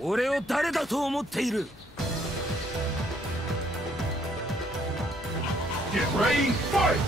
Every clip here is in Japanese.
俺を誰だと思っている Get ready, fight!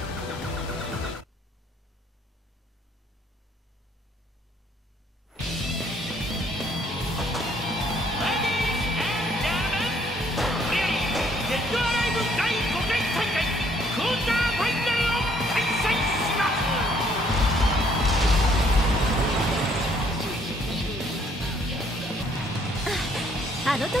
あの時は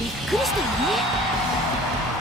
びっくりしたよね。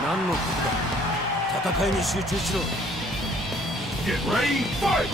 何のことだ。戦いに集中しろ。Get ready, fight!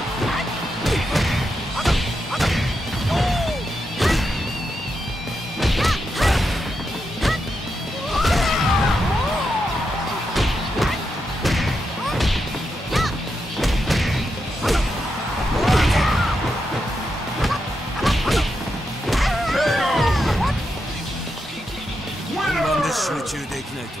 集中できないと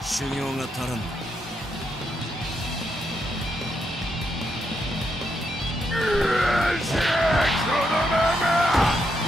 修行が足らんな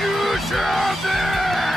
優勝ぜ Get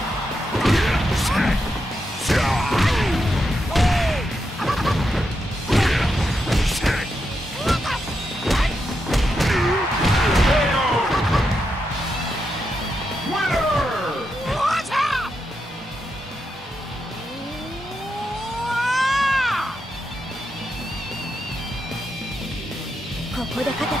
ここで勝てば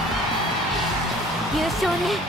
優勝ね。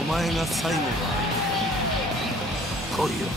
お前が最後の相手来いよ。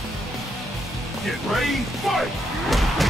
Get ready, fight!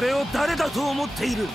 俺を誰だと思っている？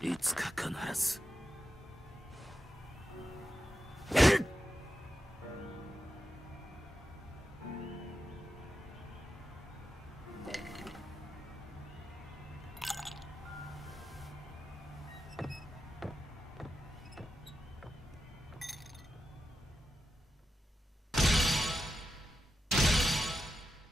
いつか必ず。